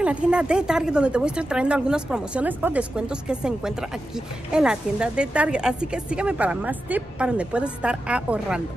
en la tienda de Target donde te voy a estar trayendo algunas promociones o descuentos que se encuentran aquí en la tienda de Target. Así que sígueme para más tips para donde puedes estar ahorrando.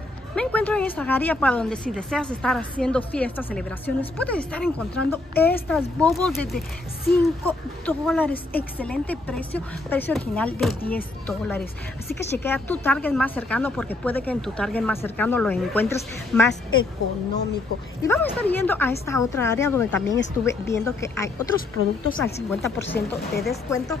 Me encuentro en esta área para donde si deseas estar haciendo fiestas, celebraciones, puedes estar encontrando estas bobos de 5 dólares. Excelente precio, precio original de 10 dólares. Así que chequea tu Target más cercano porque puede que en tu Target más cercano lo encuentres más económico. Y vamos a estar yendo a esta otra área donde también estuve viendo que hay otros productos al 50% de descuento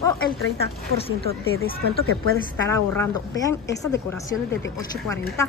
o el 30% de descuento que puedes estar ahorrando. Vean estas decoraciones desde 8.40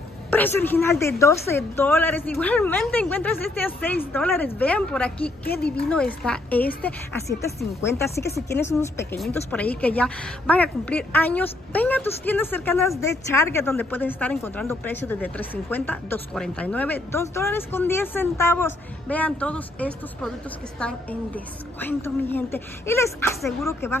precio original de 12 dólares. Igualmente encuentras este a 6 dólares. Vean por aquí qué divino está este a 7.50. Así que si tienes unos pequeñitos por ahí que ya van a cumplir años, ven a tus tiendas cercanas de Target donde puedes estar encontrando precios desde 3.50, 2.49, 2 dólares con 10 centavos. Vean todos estos productos que están en descuento, mi gente. Y les aseguro que va a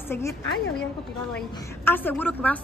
seguir, ay, había algo tirado ahí. Aseguro que va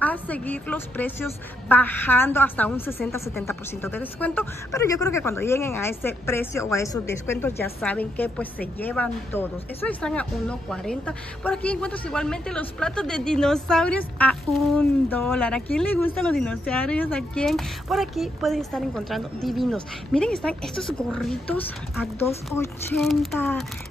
a seguir los precios bajando hasta un 60 70% de descuento, pero yo creo que cuando lleguen a ese precio o a esos descuentos ya saben que pues se llevan todos. Eso están a 1.40. Por aquí encuentras igualmente los platos de dinosaurios a un dólar. ¿A quién le gustan los dinosaurios? ¿A quién? Por aquí pueden estar encontrando divinos. Miren, están estos gorritos a 2.80.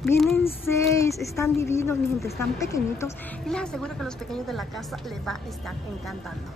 Vienen 6. Están divinos, mi gente. Están pequeñitos. Y les aseguro que a los pequeños de la casa les va a estar encantando.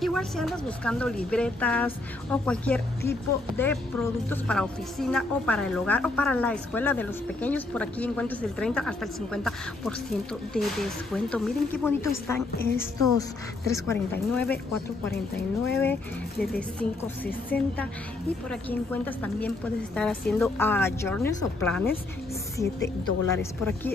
Igual si andas buscando libretas o cualquier tipo de productos para oficina o para el hogar o para la escuela de los pequeños, por aquí encuentras del 30 hasta el 50% de descuento. Miren qué bonito están estos. 3.49, 4.49, desde 5.60 y por aquí encuentras también puedes estar haciendo a journeys o planes 7 dólares. Por aquí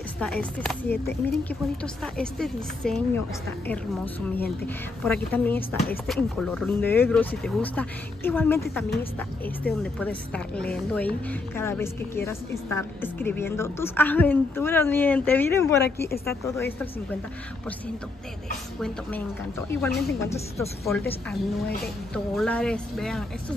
está este 7. Miren qué bonito está este diseño. Está hermoso, mi gente. Por aquí también está este en color negro si te gusta. Igualmente también está este donde puedes estar leyendo ahí cada vez que quieras estar escribiendo tus aventuras, mi gente. Miren por aquí, está todo esto al 50% de descuento. Me encantó. Igualmente encuentras estos folders a 9 dólares. Vean, estos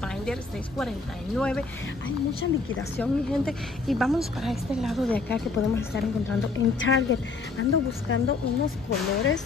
binders 6.49. Hay mucha liquidación, mi gente. Y vamos para este lado de acá que podemos estar encontrando en Target. Ando buscando unos colores.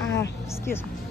Ah, excuse me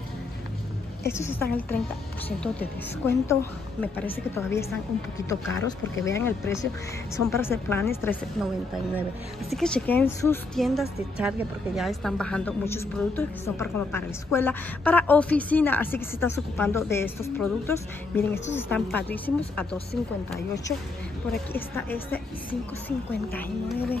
estos están al 30% de descuento. Me parece que todavía están un poquito caros porque vean el precio. Son para hacer planes 13.99. Así que chequen sus tiendas de Target porque ya están bajando muchos productos que son para, como para la escuela, para oficina. Así que si estás ocupando de estos productos, miren, estos están padrísimos a 2.58. Por aquí está este 5.59.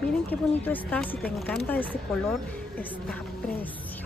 Miren qué bonito está. Si te encanta este color, está precioso.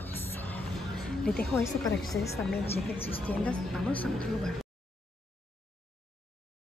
Les dejo eso para que ustedes también chequen sus tiendas. Vamos a otro lugar.